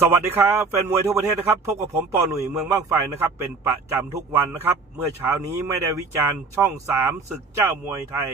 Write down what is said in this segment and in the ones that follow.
สวัสดีครับแฟนมวยทั่วประเทศนะครับพบกับผมปอหนุ่ยเมืองบ้างไฟนะครับ เป็นประจำทุกวันนะครับ เมื่อเช้านี้ไม่ได้วิจารณ์ช่อง3ศึกเจ้ามวยไทย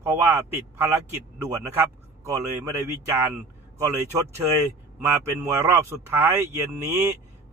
เพราะว่าติดภารกิจด่วนนะครับ ก็เลยไม่ได้วิจารณ์ ก็เลยชดเชย มาเป็นมวยรอบสุดท้าย เย็นนี้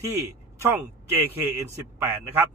ที่ช่อง JKN18 นะครับ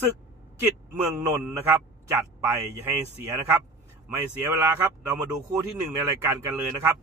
ศึกจิตเมืองนนท์นะครับ จัดไปอย่าให้เสียนะครับ ไม่เสียเวลาครับ เรามาดูคู่ที่หนึ่งในรายการกันเลยนะครับ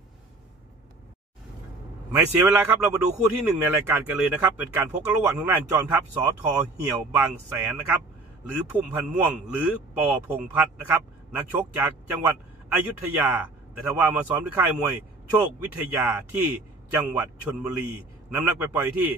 ไม่เสียเวลาครับ เรามาดูคู่ที่หนึ่งในรายการกันเลยนะครับ เป็นการพบกันระหว่างทางด้านจอมทัพสอทอเหี่ยวบางแสนนะครับ หรือพุ่มพันม่วง หรือปอพงพัฒนะครับ นักชกจากจังหวัดอยุธยา แต่ถ้าว่ามาซ้อมที่ค่ายมวย โชควิทยาที่จังหวัดชนบุรี น้ำหนักไปปล่อยที่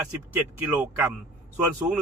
57 กิโลกรัม ส่วนสูง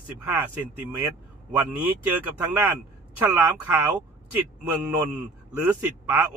175 เซนติเมตร วันนี้เจอกับทางด้าน ฉลามขาวจิตเมืองนนท์หรือสิทธิ์ป้าโอ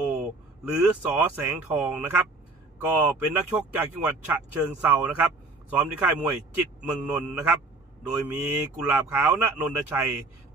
หรือสอแสงทองนะครับ ก็เป็นนักชกจากจังหวัดฉะเชิงเซานะครับ ซ้อมที่ค่ายมวยจิตเมืองนนท์นะครับ โดยมีกุลาบขาวณนนทชัย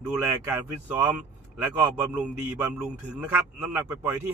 ดูแลการฟิตซ้อม และก็บำรุงดีบำรุงถึงนะครับ น้ำหนักไปปล่อยที่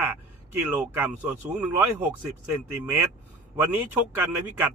55 กิโลกรัม ส่วนสูง 160 เซนติเมตร วันนี้ชกกันในพิกัด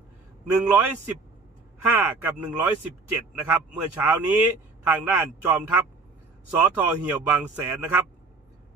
115 กับ 117 นะครับ เมื่อเช้านี้ทางด้านจอมทัพสอทอเหี่ยวบางแสนนะครับ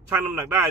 ชั่งน้ำหนักได้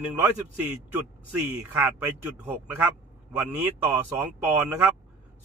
114.4 ขาดไปจุด6นะครับ วันนี้ต่อ 2 ปอนด์นะครับ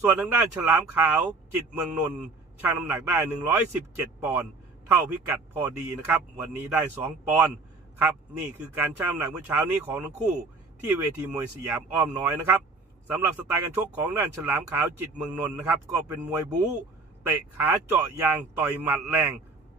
ส่วนทางด้านฉลามขาวจิตเมืองนนท์ชั่งน้ำหนักได้ 117 ปอนด์เท่าพิกัดพอดีนะครับ วันนี้ได้ 2 ปอนด์ครับ นี่คือการชั่งน้ำหนักเมื่อเช้านี้ของทั้งคู่ ที่เวทีมวยสยามอ้อมน้อยนะครับสำหรับสไตล์การชกของด้านฉลามขาวจิตเมืองนนท์นะครับก็เป็นมวยบู๊เตะขาเจาะยางต่อยหมัดแรง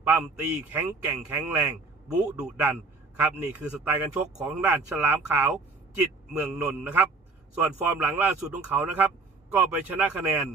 ปล้ำตีแข็งแกร่งแข็งแรง บู๊ดุดันครับนี่คือสไตล์การชกของด้านฉลามขาวจิตรเมืองนนท์นะครับ ส่วนฟอร์มหลังล่าสุดของเขานะครับ ก็ไปชนะคะแนน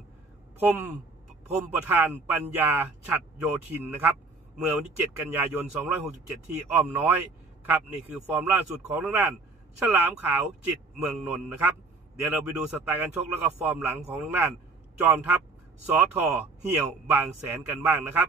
พมพมประธานปัญญาฉัดโยธินนะครับเมื่อวันที่ 7 กันยายน 267 ที่อ้อมน้อยครับนี่คือฟอร์มล่าสุดของทางด้าน ฉลามขาวจิตรเมืองนนท์นะครับ เดี๋ยวเราไปดูสไตล์การชกแล้วก็ฟอร์มหลังของทางด้าน จอมทัพสอทอเหี่ยวบางแสนกันบ้างนะครับ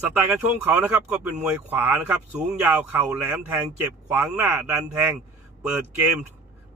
สไตล์การชกของเขานะครับก็เป็นมวยขวานะครับ สูงยาวเข่าแหลมแทงเจ็บขวางหน้าดันแทง เปิดเกม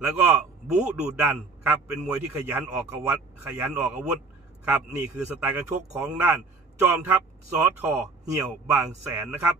แล้วก็บูดูดันครับเป็นมวยที่ขยันออกอาวุธขยันออกอาวุธครับนี่คือสไตล์การชกของด้านจอมทัพสอทอเหี่ยวบางแสนนะครับ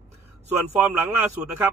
ส่วนฟอร์มหลังล่าสุดนะครับ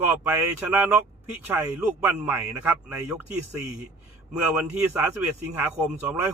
ก็ไปชนะนกพิชัยลูกบ้านใหม่นะครับในยกที่ 4 เมื่อวันที่ 31 สิงหาคม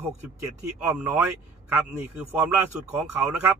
267 ที่อ้อมน้อยครับนี่คือฟอร์มล่าสุดของเขานะครับ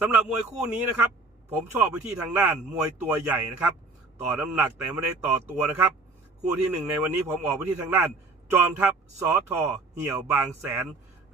สำหรับมวยคู่นี้นะครับ ผมชอบไปที่ทางด้านมวยตัวใหญ่นะครับ ต่อน้ำหนักแต่ไม่ได้ต่อตัวนะครับ คู่ที่หนึ่งในวันนี้ผมออกไปที่ทางด้าน จอมทัพสอทอเหี่ยวบางแสน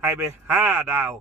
ให้ไป 5 ดาว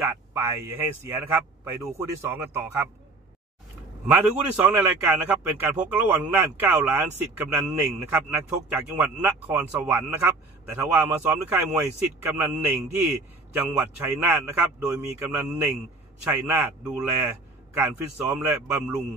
จัดไปอย่าให้เสียนะครับ ไปดูคู่ที่ 2 กันต่อครับ มาถึงคู่ที่ 2 ในรายการนะครับ เป็นการพบกันระหว่างทางด้าน 9 ล้านสิทธิ์กำนันหนึ่งนะครับนักชกจากจังหวัดนครสวรรค์นะครับแต่ถ้าว่ามาซ้อมที่ค่ายมวยสิทธิ์กำนันหนึ่งที่จังหวัดชัยนาทนะครับโดยมีกำนันหนึ่งชัยนาทดูแลการฟิตซ้อมและบำรุง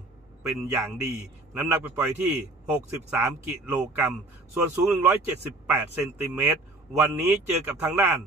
เป็นอย่างดี น้ำหนักไปปล่อยที่ 63 กิโลกรัม ส่วนสูง 178 เซนติเมตร วันนี้เจอกับทางด้าน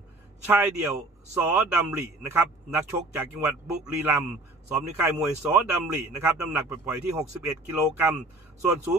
ชายเดี่ยวสอดำรินะครับ นักชกจากจังหวัดบุรีรัมย์ซ้อมในค่ายมวยสอดำรินะครับ น้ำหนักไปปล่อยที่ 61 กิโลกรัม ส่วนสูง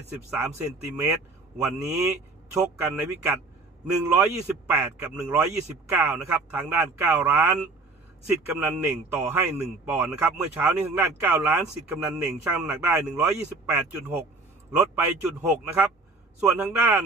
173 เซนติเมตร วันนี้ชกกันในพิกัด 128 กับ 129 นะครับ ทางด้าน 9 ร้าน สิทธิ์กำนันเหน่งต่อให้ 1 ปอนด์นะครับ เมื่อเช้านี้ทางด้าน9ล้านสิทธิ์กำนันเหน่งช่างน้ำหนักได้ 128.6 ลดไปจุด6นะครับ ส่วนทางด้าน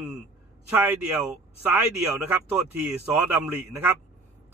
ชายเดี่ยวซ้ายเดี่ยวนะครับ โทษทีซอดำรินะครับ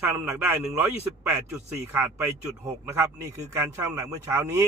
ช่างน้ำหนักได้ 128.4 ขาดไปจุด6นะครับ นี่คือการช่างน้ำหนักเมื่อเช้านี้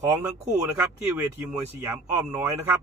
ของทั้งคู่นะครับที่เวทีมวยสยามอ้อมน้อยนะครับ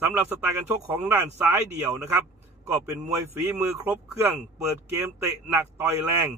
สำหรับสไตล์การชกของด้านซ้ายเดี่ยวนะครับ ก็เป็นมวยฝีมือครบเครื่อง เปิดเกมเตะหนักต่อยแรง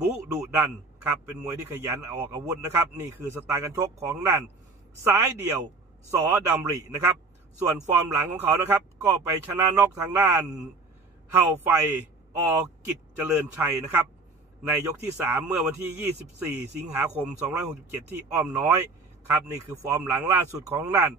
บุดุดันครับเป็นมวยที่ขยันออกอาวุธนะครับ นี่คือสไตล์การชกของด้านซ้ายเดี่ยวสอดำรินะครับ ส่วนฟอร์มหลังของเขานะครับ ก็ไปชนะนอกทางด้านเฮาไฟอกิจเจริญชัยนะครับ ในยกที่ 3 เมื่อวันที่ 24 สิงหาคม 267 ที่อ้อมน้อยครับนี่คือฟอร์มหลังล่าสุดของด้าน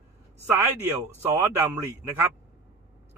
ซ้ายเดี่ยวสอดำรินะครับ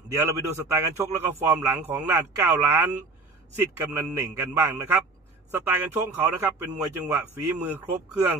เดี๋ยวเราไปดูสไตล์การชกแล้วก็ฟอร์มหลังของด้าน9ล้านสิทธิ์กำนันเหน่งกันบ้างนะครับ สไตล์การชกเขานะครับ เป็นมวยจังหวะฝีมือครบเครื่อง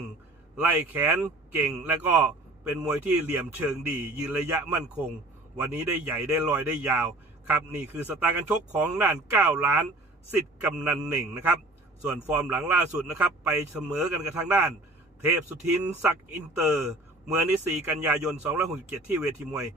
ไล่แขนเก่ง และก็เป็นมวยที่เหลี่ยมเชิงดี ยืนระยะมั่นคง วันนี้ได้ใหญ่ได้ลอยได้ยาวครับนี่คือสไตล์การชกของด้าน9ล้านสิทธิ์กำนันหนึ่งนะครับ ส่วนฟอร์มหลังล่าสุดนะครับ ไปเสมอกันกับทางด้าน เทพสุทินศักอินเตอร์ เมื่อวันที่สี่กันยายน267ที่เวทีมวย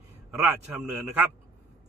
ราชดำเนินนะครับ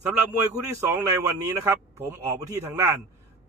สำหรับมวยคู่ที่ 2 ในวันนี้นะครับ ผมออกไปที่ทางด้าน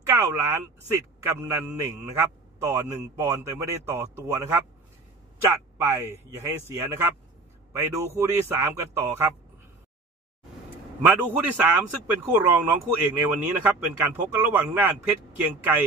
9 ล้านสิทธิ์กำนันหนึ่งนะครับ ต่อ 1 ปอนด์แต่ไม่ได้ต่อตัวนะครับ จัดไปอย่าให้เสียนะครับ ไปดูคู่ที่ 3 กันต่อครับ มาดูคู่ที่ 3 ซึ่งเป็นคู่รองน้องคู่เอกในวันนี้นะครับ เป็นการพบกันระหว่างน่านเพชรเกียงไก่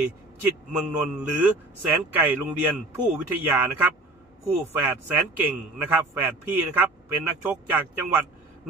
จิตเมืองนนท์หรือแสนไก่โรงเรียนผู้วิทยานะครับ คู่แฝดแสนเก่งนะครับแฝดพี่นะครับ เป็นนักชกจากจังหวัด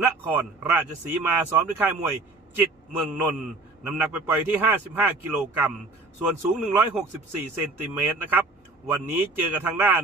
นครราชสีมาซ้อมที่ค่ายมวยจิตเมืองนนท์ น้ำหนักไปปล่อยที่ 55 กิโลกรัม ส่วนสูง 164 เซนติเมตรนะครับ วันนี้เจอกันทางด้าน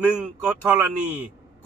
หนึ่งกทรณี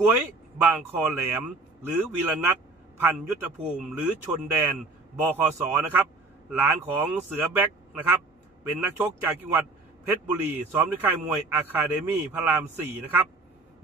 กวยบางคอแหลม หรือวีรนัทพันยุทธภูมิ หรือชนแดน บคสนะครับ หลานของเสือแบ็กนะครับ เป็นนักชกจากจังหวัดเพชรบุรี ซ้อมที่ค่ายมวยอะคาเดมี่พระราม 4 นะครับ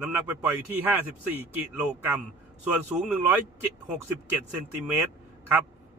น้ำหนักไปปล่อยอยู่ที่ 54 กิโลกรัม ส่วนสูง 167 เซนติเมตร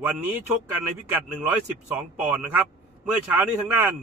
วันนี้ชกกันในพิกัด 112 ปอนด์นะครับ เมื่อเช้านี้ทางด้าน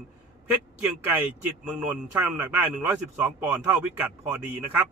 เพชรเกียงไก่จิตเมืองนนท์ช่างน้ำหนักได้ 112 ปอนด์เท่าพิกัดพอดีนะครับ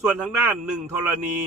ส่วนทางด้านหนึ่งธรณี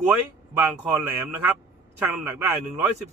กล้วยบางคอแหลมนะครับช่างน้ำหนักได้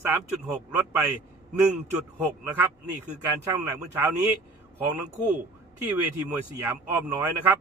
113.6 ลดไป 1.6 นะครับ นี่คือการช่างน้ำหนักเมื่อเช้านี้ของทั้งคู่ที่เวทีมวยสยามอ้อมน้อยนะครับ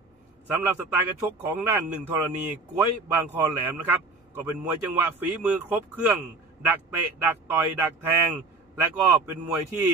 สำหรับสไตล์การชกของด้านหนึ่งธรณีกล้วยบางคอแหลมนะครับ ก็เป็นมวยจังหวะฝีมือครบเครื่อง ดักเตะ ดักต่อย ดักแทง และก็เป็นมวยที่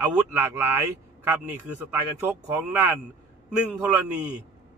อาวุธหลากหลายครับนี่คือสไตล์การชกของด้านหนึ่งธรณี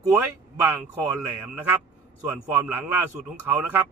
กล้วยบางคอแหลมนะครับ ส่วนฟอร์มหลังล่าสุดของเขานะครับ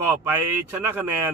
ก็ไปชนะคะแนน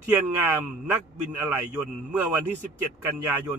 เทียนงามนักบินอะไหล่ยนต์ เมื่อวันที่ 17 กันยายน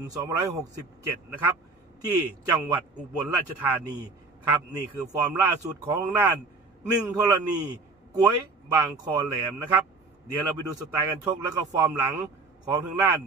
2567 นะครับ ที่จังหวัดอุบลราชธานีครับ นี่คือฟอร์มล่าสุดของทางด้านหนึ่งธรณีกล้วยบางคอแหลมนะครับ เดี๋ยวเราไปดูสไตล์การชกแล้วก็ฟอร์มหลังของทางด้าน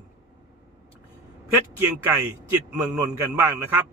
เพชรเกียงไก่จิตเมืองนนท์กันบ้างนะครับ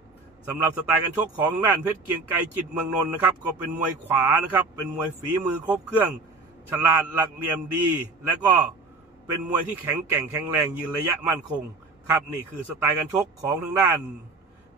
สำหรับสไตล์การชกของด้านเพชรเกียงไก่จิตเมืองนนท์นะครับ ก็เป็นมวยขวานะครับ เป็นมวยฝีมือครบเครื่อง ฉลาดหลักเหลี่ยมดี และก็เป็นมวยที่แข็งแกร่งแข็งแรงยืนระยะมั่นคง ครับนี่คือสไตล์การชกของทางด้าน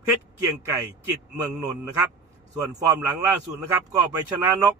เพชรเกียงไก่จิตเมืองนนท์นะครับ ส่วนฟอร์มหลังล่าสุดนะครับ ก็ไปชนะนก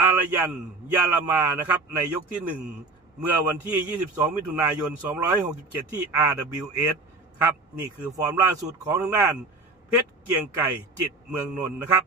อารยันยาลามานะครับในยกที่ 1 เมื่อวันที่ 22 มิถุนายน 267 ที่ RWS ครับ นี่คือฟอร์มล่าสุดของทางด้าน เพชรเกียงไก่จิตเมืองนนท์นะครับ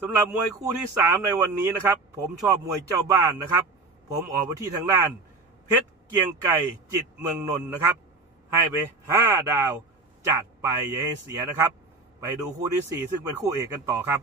สำหรับมวยคู่ที่ 3 ในวันนี้นะครับ ผมชอบมวยเจ้าบ้านนะครับ ผมออกไปที่ทางด้าน เพชรเกียงไก่จิตเมืองนนท์นะครับ ให้ไป 5 ดาวจัดไปอย่าให้เสียนะครับ ไปดูคู่ที่ 4 ซึ่งเป็นคู่เอกกันต่อครับ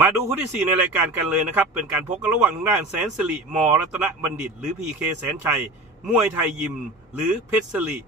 มาดูคู่ที่ 4 ในรายการกันเลยนะครับ เป็นการพบกันระหว่างทางด้านแสนสิริมรัตนบัณฑิต หรือพีเคแสนชัย มวยไทยยิม หรือเพชรสิริ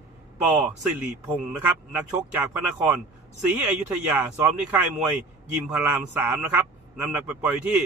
ปอสิริพงศ์นะครับ นักชกจากพระนครศรีอยุธยาซ้อมที่ค่ายมวยยิมพาราม 3 นะครับ น้ำหนักไปปล่อยที่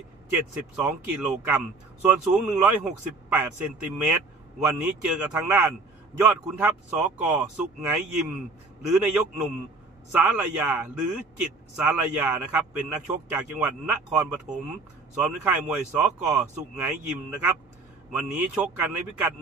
72 กิโลกรัม ส่วนสูง 168 เซนติเมตร วันนี้เจอกับทางด้าน ยอดขุนทัพสกสุกไงยิม หรือนายกหนุ่ม สารยาหรือจิตสารยานะครับ เป็นนักชกจากจังหวัดนครปฐมซ้อมในค่ายมวยสกสุกไงยิมนะครับ วันนี้ชกกันในพิกัด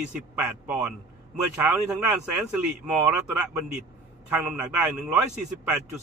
148 ปอนด์เมื่อเช้านี้ทางด้านแสนสิริมรัตนบัณฑิตชั่งน้ำหนักได้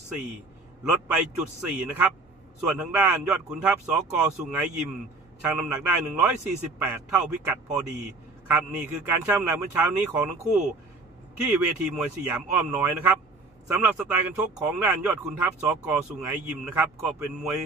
148.4 ลดไปจุด4นะครับ ส่วนทางด้านยอดขุนทัพสกสุงไหงยิมชั่งน้ำหนักได้ 148 เท่าพิกัดพอดี ครับนี่คือการชั่งน้ำหนักเมื่อเช้านี้ของทั้งคู่ ที่เวทีมวยสยามอ้อมน้อยนะครับ สำหรับสไตล์การชกของด้านยอดขุนทัพสกสุงไหยิมนะครับ ก็เป็นมวย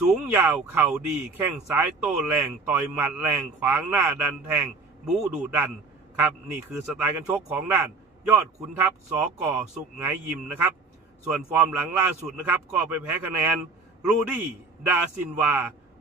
สูงยาวเข่าดี แข้งซ้ายโต้แรง ต่อยหมัดแรงขวางหน้าดันแทง บู๊ดุดันครับ นี่คือสไตล์การชกของด้าน ยอดขุนทัพสกสุกไงยิมนะครับ ส่วนฟอร์มหลังล่าสุดนะครับ ก็ไปแพ้คะแนนรูดี้ดาซิลวา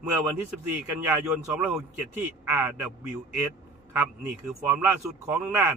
เมื่อวันที่ 14 กันยายน 2567 ที่ RWS ครับ นี่คือฟอร์มล่าสุดของทางด้าน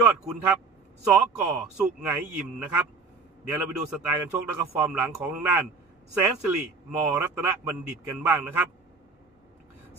ยอดขุนทัพสกสุกไงยิมนะครับ เดี๋ยวเราไปดูสไตล์การชกแล้วก็ฟอร์มหลังของทางด้าน แสนสิริมรัตนบัณฑิตกันบ้างนะครับ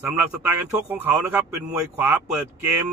สำหรับสไตล์การชกของเขานะครับ เป็นมวยขวาเปิดเกม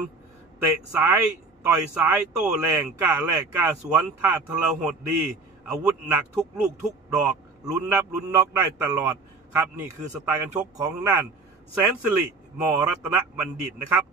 เตะซ้ายต่อยซ้ายโต้แรงกล้าแลกกล้าสวนท่าทรหดดี อาวุธหนักทุกลูกทุกดอกลุ้นนับลุ้นน็อกได้ตลอดครับนี่คือสไตล์การชกของทางด้าน แสนสิริมรัตนบัณฑิตนะครับ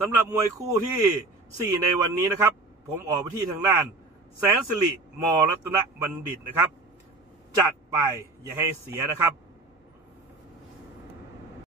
สำหรับมวยคู่ที่ 4 ในวันนี้นะครับ ผมออกไปที่ทางด้าน แสนสิริมรัตนบัณฑิตนะครับ จัดไปอย่าให้เสียนะครับ